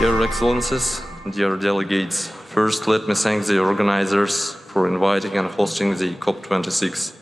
Dear Excellencies, dear delegates, first let me thank the organizers for inviting and hosting the COP26.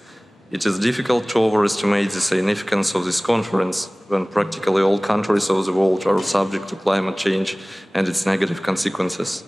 It is difficult to overestimate the significance of this conference when practically all countries of the world are subject to climate change and its negative consequences.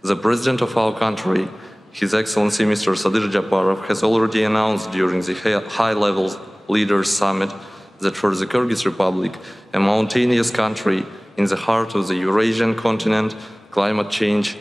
The president of our country, His Excellency Mr. Sadyr Japarov, has already announced during the high-level leaders summit that for the Kyrgyz Republic, a mountainous country in the heart of the Eurasian continent, climate change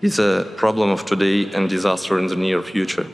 is a problem of today and disaster in the near future.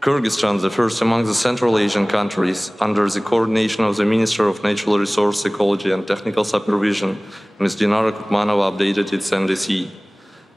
Kyrgyzstan, the first among the Central Asian countries, under the coordination of the Minister of Natural Resource Ecology and Technical Supervision, Ms. Dinara Kutmanova, updated its NDC.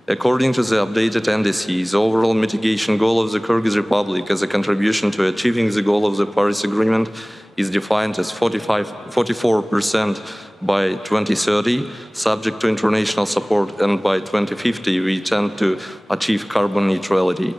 According to the updated NDC, the overall mitigation goal of the Kyrgyz Republic as a contribution to achieving the goal of the Paris Agreement is defined as 45, 44% by 2030, subject to international support, and by 2050 we intend to achieve carbon neutrality.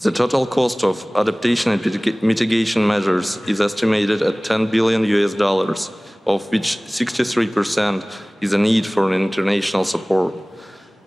The total cost of adaptation and mitigation measures is estimated at 10 billion US dollars, of which 63% is a need for international support.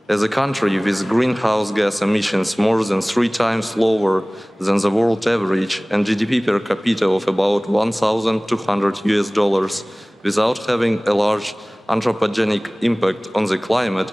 As a country with greenhouse gas emissions more than three times lower than the world average and GDP per capita of about 1,200 US dollars, without having a large anthropogenic impact on the climate,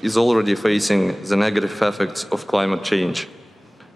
is already facing the negative effects of climate change.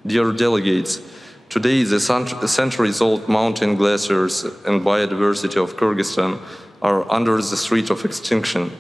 Dear delegates, today the centuries-old mountain glaciers and biodiversity of Kyrgyzstan are under the threat of extinction.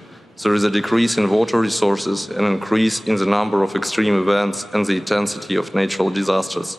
There is a decrease in water resources, an increase in the number of extreme events and the intensity of natural disasters.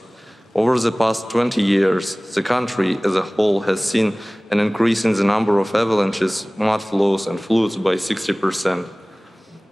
Over the past 20 years, the country as a whole has seen an increase in the number of avalanches, mud flows and floods by 60%.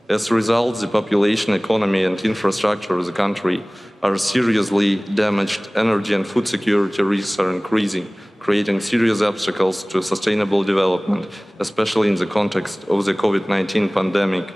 As a result, the population, economy and infrastructure of the country are seriously damaged, energy and food security risks are increasing, creating serious obstacles to sustainable development, especially in the context of the COVID-19 pandemic.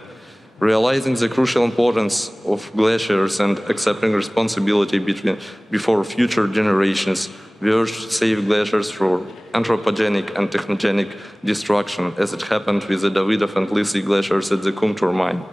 Realizing the crucial importance of glaciers and accepting responsibility between, before future generations, we urge to save glaciers from anthropogenic and technogenic destruction, as it happened with the Davydov and Lysy glaciers at the Kumtor mine.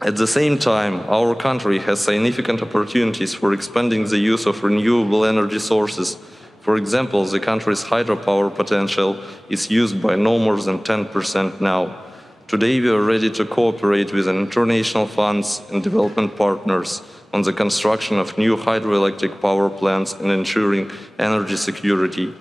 At the same time, our country has significant opportunities for expanding the use of renewable energy sources. For example, the country's hydropower potential is used by no more than 10% now. Today, we are ready to cooperate with international funds and development partners on the construction of new hydroelectric power plants and ensuring energy security.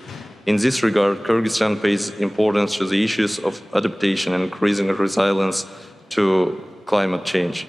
In this regard, Kyrgyzstan pays importance to the issues of adaptation and increasing resilience to climate change.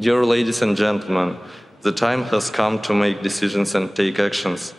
Dear ladies and gentlemen, the time has come to make decisions and take actions,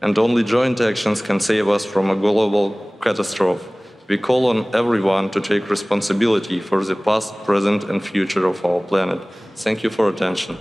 and only joint actions can save us from a global catastrophe. We call on everyone to take responsibility for the past, present and future of our planet. Thank you for attention.